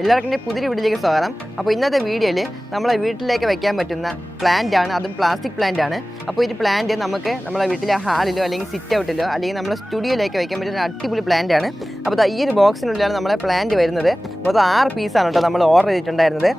എല്ലാവർക്കും പുതിയ വീട്ടിലേക്ക് സ്വാഗതം. അപ്പോൾ ഇന്നത്തെ വീഡിയോയിൽ നമ്മളെ വീട്ടിലേക്ക് വെക്കാൻ പറ്റുന്ന പ്ലാന്റ് ആണ്. അതും പ്ലാസ്റ്റിക് പ്ലാന്റ് ആണ്. അപ്പോൾ ഈ പ്ലാന്റ് നമുക്ക് നമ്മളെ വീട്ടിലെ ഹാളിലോ അല്ലെങ്കിൽ സിറ്റ് ഔട്ടിലോ അല്ലെങ്കിൽ നമ്മളെ സ്റ്റുഡിയോയിലേക്ക് വയ്ക്കാൻ പറ്റുന്ന അടിപൊളി പ്ലാന്റ് ആണ്. അപ്പോൾ ഈ ഒരു ബോക്സിനുള്ളിലാണ് നമ്മളെ പ്ലാന്റ് വരുന്നത്. മൊത്തം ആറ് പീസാണ് കേട്ടോ നമ്മൾ ഓർഡർ ചെയ്തിട്ടുണ്ടായിരുന്നത്.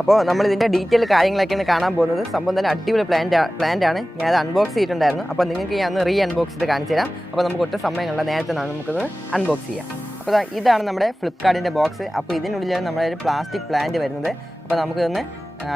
അപ്പോൾ നമ്മൾ ഇതിന്റെ ഡീറ്റെയിൽ കാര്യങ്ങളൊക്കെയാണ് കാണാൻ പോകുന്നത്. സംഭവം തന്നെ അടിപൊളി പ്ലാന്റ് പ്ലാന്റ് ആണ്. ഞാൻ അത് അൺബോക്സ് ചെയ്തിട്ടുണ്ടായിരുന്നു. അപ്പോൾ നിങ്ങൾക്ക് ഞാൻ ഒന്ന് റീ അൺബോക്സ് ചെയ്ത് കാണിച്ചു തരാം അപ്പോൾ നമുക്ക് ഒട്ടും സമയങ്ങളില്ല നേരത്തെ നമുക്കത് അൺബോക്സ് ചെയ്യാം. അപ്പോൾ ഇതാണ് നമ്മുടെ ഫ്ലിപ്കാർട്ടിന്റെ ബോക്സ് അപ്പോൾ ഇതിനുള്ളിലാണ് നമ്മുടെ ഒരു പ്ലാസ്റ്റിക് പ്ലാന്റ് വരുന്നത്. അപ്പോൾ നമുക്കിതൊന്ന്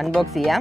അൺബോക്സ് ചെയ്യാം.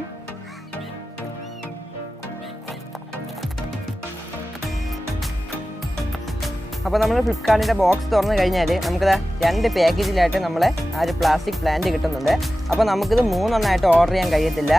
അപ്പോൾ നമ്മൾ ഫ്ലിപ്കാർട്ടിന്റെ ബോക്സ് തുറന്നു കഴിഞ്ഞാൽ നമുക്കത് രണ്ട് പാക്കേജിലായിട്ട് നമ്മളെ ആ ഒരു പ്ലാസ്റ്റിക് പ്ലാന്റ് കിട്ടുന്നുണ്ട്. അപ്പോൾ നമുക്കിത് മൂന്നെണ്ണമായിട്ട് ഓർഡർ ചെയ്യാൻ കഴിയത്തില്ല.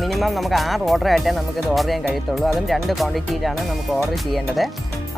മിനിമം നമുക്ക് ആറ് ഓർഡർ ആയിട്ടേ നമുക്കിത് ഓർഡർ ചെയ്യാൻ കഴിയത്തുള്ളൂ. അതും രണ്ട് ക്വാണ്ടിറ്റിയിലാണ് നമുക്ക് ഓർഡർ ചെയ്യേണ്ടത്.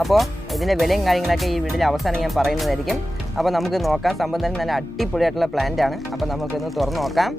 അപ്പോൾ ഇതിന്റെ വിലയും കാര്യങ്ങളൊക്കെ ഈ വീഡിയോയിൽ അവസാനം ഞാൻ പറയുന്നതായിരിക്കും. അപ്പോൾ നമുക്ക് നോക്കാം. സംഭവം തന്നെ നല്ല അടിപൊളിയായിട്ടുള്ള പ്ലാന്റ് ആണ്. അപ്പോൾ നമുക്കൊന്ന് തുറന്നു നോക്കാം.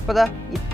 അപ്പോൾ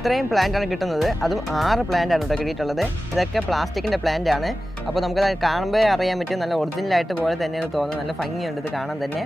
ഇത്രയും ആണ് കിട്ടുന്നത്. അതും ആറ് പ്ലാന്റ് ആണ് കേട്ടോ കിട്ടിയിട്ടുള്ളത്. ഇതൊക്കെ പ്ലാസ്റ്റിക്കിന്റെ ആണ്. അപ്പോൾ നമുക്ക് കാണുമ്പോൾ അറിയാൻ പറ്റും. നല്ല ഒറിജിനൽ ആയിട്ട് പോലെ തന്നെയാണ് തോന്നുന്നത്. നല്ല ഭംഗിയുണ്ട് ഇത് കാണാൻ തന്നെ.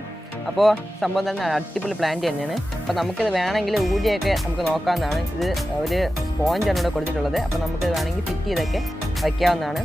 അപ്പോൾ സംഭവം തന്നെ അടിപൊളി പ്ലാന്റ് തന്നെയാണ്. അപ്പോൾ നമുക്കിത് വേണമെങ്കിൽ ഊടിയൊക്കെ നമുക്ക് നോക്കാവുന്നതാണ്. ഇത് ഒരു സ്പോഞ്ചാണ് ഇവിടെ കൊടുത്തിട്ടുള്ളത്. അപ്പോൾ നമുക്ക് വേണമെങ്കിൽ ഫിറ്റ് ചെയ്തൊക്കെ വയ്ക്കാവുന്നതാണ്.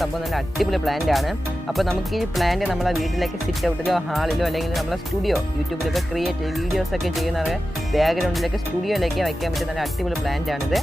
സംഭവം നല്ല അടിപൊളി പ്ലാന്റ് ആണ്. അപ്പോൾ നമുക്ക് ഈ പ്ലാന്റ് നമ്മളെ വീട്ടിലേക്ക് സിറ്റ് ഔട്ടിലോ ഹാളിലോ അല്ലെങ്കിൽ നമ്മളെ സ്റ്റുഡിയോ യൂട്യൂബിലൊക്കെ ക്രിയേറ്റ് വീഡിയോസൊക്കെ ചെയ്യുന്നവരെ ബാക്ക്ഗ്രൗണ്ടിലേക്ക് സ്റ്റുഡിയോയിലേക്ക് വയ്ക്കാൻ പറ്റുന്ന നല്ല അടിപൊളി പ്ലാന്റ് ആണിത്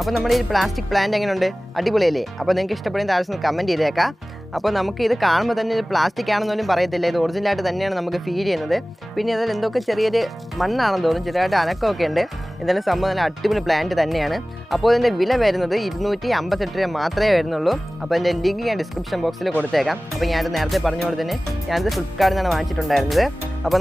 അപ്പോൾ നമ്മുടെ ഈ പ്ലാസ്റ്റിക് പ്ലാന്റ് എങ്ങനെയുണ്ട്? അടിപൊളിയല്ലേ? അപ്പോൾ നിങ്ങൾക്ക് ഇഷ്ടപ്പെടുന്ന താഴെ കമന്റ് ചെയ്തേക്കാം. അപ്പോൾ നമുക്ക് ഇത് കാണുമ്പോൾ തന്നെ ഇത് പ്ലാസ്റ്റിക് ആണെന്ന് പോലും പറയത്തില്ല. ഇത് ഒറിജിനലായിട്ട് തന്നെയാണ് നമുക്ക് ഫീൽ ചെയ്യുന്നത്. പിന്നെ അതിൽ എന്തൊക്കെ ചെറിയൊരു മണ്ണാണെന്ന് തോന്നുന്നു. ചെറുതായിട്ട് അനക്കമൊക്കെ ഉണ്ട്. എന്തായാലും സംഭവം നല്ല അടിപൊളി പ്ലാന്റ് തന്നെയാണ്. അപ്പോൾ ഇതിന്റെ വില വരുന്നത് ഇരുന്നൂറ്റി അമ്പത്തെട്ട് രൂപ മാത്രമേ വരുന്നുള്ളൂ. അപ്പോൾ എന്റെ ലിങ്ക് ഞാൻ ഡിസ്ക്രിപ്ഷൻ ബോക്സിൽ കൊടുത്തേക്കാം. അപ്പോൾ ഞാനിത് നേരത്തെ പറഞ്ഞ പോലെ തന്നെ ഞാനിത് ഫ്ലിപ്കാർട്ടിൽ നിന്നാണ് വാങ്ങിച്ചിട്ടുണ്ടായിരുന്നത്. അപ്പോൾ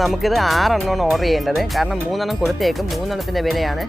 നമുക്കിത് ആറെണ്ണമാണ് ഓർഡർ ചെയ്യേണ്ടത്. കാരണം മൂന്നെണ്ണം കൊടുത്തേക്കും. മൂന്നെണ്ണത്തിന്റെ വിലയാണ്.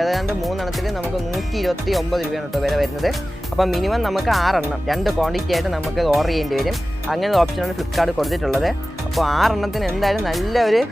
ഏതാണ്ട് മൂന്നെണ്ണത്തിൽ നമുക്ക് നൂറ്റി ഇരുപത്തി ഒമ്പത് രൂപയാണ് കേട്ടോ വില വരുന്നത്. അപ്പോൾ മിനിമം നമുക്ക് ആറെണ്ണം. രണ്ട് ക്വാണ്ടിറ്റി ആയിട്ട് നമുക്ക് ഓർഡർ ചെയ്യേണ്ടി വരും. അങ്ങനെ ഓപ്ഷനാണ് ഫ്ലിപ്കാർട്ട് കൊടുത്തിട്ടുള്ളത്. അപ്പോൾ ആറെണ്ണത്തിന് എന്തായാലും നല്ല ഒരു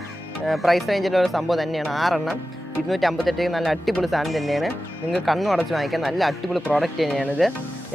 പ്രൈസ് റേഞ്ചിലുള്ള ഒരു സംഭവം തന്നെയാണ് ആറെണ്ണം. ഇരുന്നൂറ്റി അമ്പത്തെട്ട് നല്ല അടിപൊളി സാധനം തന്നെയാണ്. നിങ്ങൾക്ക് കണ്ണു അടച്ച് വാങ്ങിക്കാൻ നല്ല അടിപൊളി പ്രോഡക്റ്റ് തന്നെയാണിത്.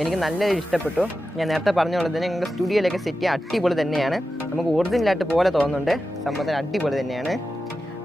എനിക്ക് നല്ല ഇഷ്ടപ്പെട്ടു. ഞാൻ നേരത്തെ പറഞ്ഞ തന്നെ നിങ്ങളുടെ സ്റ്റുഡിയോയിലൊക്കെ സെറ്റ് ചെയ്യാൻ അടിപൊളി തന്നെയാണ്. നമുക്ക് ഒറിജിനലായിട്ട് പോലെ തോന്നുന്നുണ്ട്. സംഭവത്തിന് അടിപൊളി തന്നെയാണ്.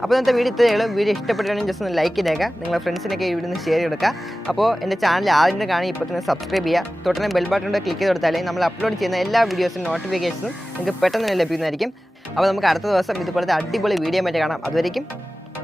അപ്പോൾ ഇന്നത്തെ വീഡിയോ ഇത്രയേ ഉള്ളൂ. വീഡിയോ ഇഷ്ടപ്പെട്ടാണെങ്കിൽ ജസ്റ്റ് ഒന്ന് ലൈക്ക് ചെയ്തേക്കുക നിങ്ങളുടെ ഫ്രണ്ട്സിനൊക്കെ വീഡിയോ ഒന്ന് ഷെയർ കൊടുക്കുക അപ്പോൾ എന്റെ ചാനൽ ആദ്യം കാണി ഇപ്പോൾ തന്നെ സബ്സ്ക്രൈബ് ചെയ്യുക. തൊട്ടനെ ബെൽ ബട്ടൺ ക്ലിക്ക് ചെയ്ത് കൊടുത്താലേ നമ്മൾ അപ്ലോഡ് ചെയ്യുന്ന എല്ലാ വീഡിയോസിനും നോട്ടിഫിക്കേഷനും നിങ്ങൾക്ക് പെട്ടെന്ന് തന്നെ ലഭിക്കുന്നതായിരിക്കും അപ്പോൾ നമുക്ക് അടുത്ത ദിവസം ഇതുപോലത്തെ അടിപൊളി വീഡിയോ മറ്റേ കാണാം. അതുവരെയും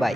ബൈ